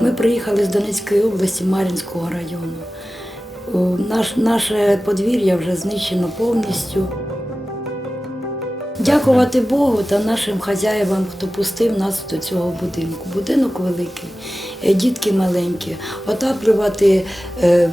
Ми приїхали з Донецької області Мар'їнського району. Наш, наше подвір'я вже знищено повністю. Дякувати Богу та нашим хазяївам, хто пустив нас до цього будинку. Будинок великий, е, дітки маленькі. Отаплювати е, е,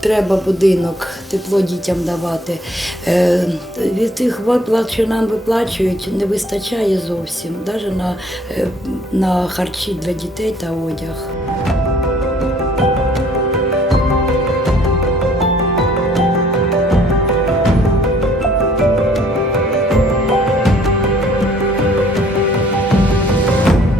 треба будинок, тепло дітям давати. Е, від тих виплат, що нам виплачують, не вистачає зовсім, навіть на, е, на харчі для дітей та одяг.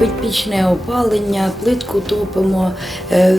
Пі- пічне опалення, плитку топимо, е,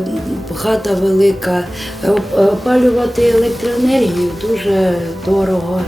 хата велика. Е, Опалювати електроенергію дуже дорого.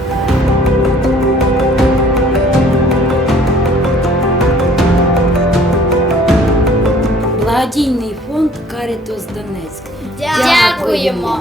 Благодійний фонд Карітос Донецьк. Дякуємо.